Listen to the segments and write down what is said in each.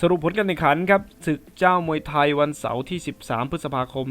สรุปผลการแข่งขันครับศึกเจ้ามวยไทยวันเสาร์ที่ 13 พฤษภาคม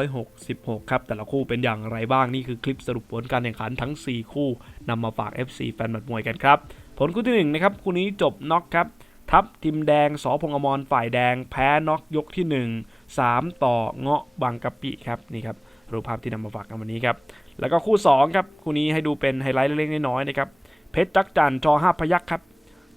2566 ครับ แต่ละคู่เป็นอย่างไรบ้างนี่คือคลิปสรุปผลการแข่งขันทั้ง 4 คู่นำมาฝาก FC แฟนบัดมวยกันครับ ผลคู่ที่1นะครับคู่นี้จบน็อกครับ ทับทิมแดงสอพงษ์อมรฝ่ายแดง แพ้น็อกยกที่ 1 3 ต่อเงาะบางกะปิครับนี่ครับรูปภาพที่นำมาฝากกันวันนี้ครับแล้วก็คู่2ครับคู่นี้ให้ดูเป็นไฮไลท์เล็กๆน้อยๆนะครับเพชรจักจันทร์จอห้าพยักครับ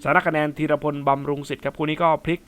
สารคะแนนธีรพลบำรุงสิทธิ์ครับคู่นี้ก็พลิก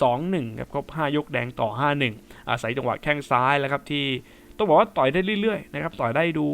12-1ครับครบ5ยกแดงต่อ 5-1 อาศัยจังหวะแข้งซ้ายแล้วครับที่ต้องบอกว่าต่อยได้เรื่อยๆนะครับต่อยได้ดู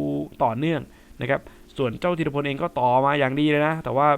ต่อเนื่องนะครับส่วนเจ้าธีรพลเองก็ต่อมาอย่างดีเลยนะ แต่ว่า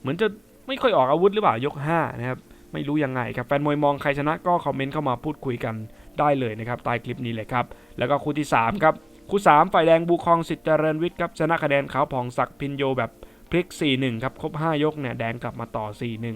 เหมือนจะไม่ค่อยออกอาวุธหรือเปล่ายก5นะครับไม่รู้ยังไงครับแฟนมวยมองใครชนะก็คอมเมนต์เข้ามาพูดคุยกันได้เลยนะครับใต้คลิปนี้เลยครับแล้วก็คู่ที่3ครับคู่3ฝ่ายแดงบูคองสิทธิ์เจริญวิทย์ครับชนะคะแนนขาวผ่องศักดิ์พินโยแบบ พลิก 4-1 ครับ ครบ 5 ยกเนี่ยแดงกลับมาต่อ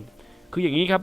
4-1 คืออย่างนี้ครับ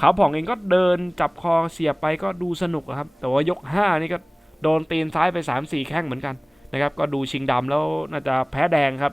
ขาวผ่องเองก็เดินจับคอเสียบไปก็ดูสนุกครับ แต่ว่ายก 5 นี่ก็โดนตีนซ้ายไป 3-4 แข้งเหมือนกันนะครับ ก็ดูชิงดำแล้วน่าจะแพ้แดงครับ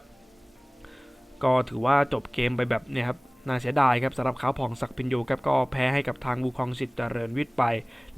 ก็ถือว่าจบเกมไปแบบเนี่ยครับน่าเสียดายครับสำหรับขาวผ่องศักพินโยครับก็แพ้ให้กับทางบูคองสิทธิ์เจริญวิทย์ไป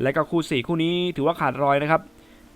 และก็คู่สี่คู่นี้ถือว่าขาดรอยนะครับ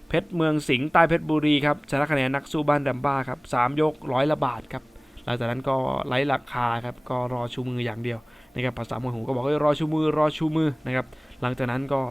เพชรเมืองสิงห์ใต้เพชรบุรีครับชนะคะแนนนักสู้บ้านดัมบ้าครับสามยกร้อยละบาทครับ หลังจากนั้นก็ไล่ราคาครับก็รอชูมืออย่างเดียวนะครับภาษามวยหูก็บอกว่ารอชูมือรอชูมือนะครับหลังจากนั้นก็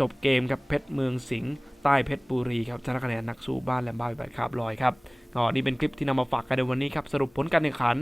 จบเกมครับเพชรเมืองสิงห์ใต้เพชรบุรีครับชนะคะแนนนักสู้บ้านแลมบ้าไปแบบขาบลอยครับก็นี่เป็นคลิปที่นำมาฝากกันในวันนี้ครับสรุปผลการแข่งขัน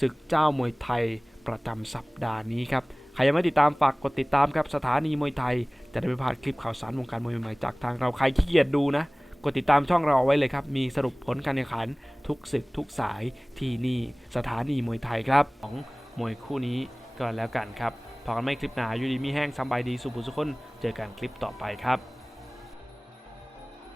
ศึกเจ้ามวยไทยประจำสัปดาห์นี้ครับใครยังไม่ติดตามฝากกดติดตามครับสถานีมวยไทย จะได้ไม่พลาดคลิปข่าวสารวงการมวยใหม่ๆจากทางเราใครขี้เกียจดูนะ กดติดตามช่องเราเอาไว้เลยครับ มีสรุปผลการแข่งขันทุกศึกทุกสายที่นี่สถานีมวยไทยครับของมวยคู่นี้ก็แล้วกันครับพอกันไม่คลิปหนาอยู่ดีมีแห้งสำบายดีสุบุสุคนเจอกันคลิปต่อไปครับ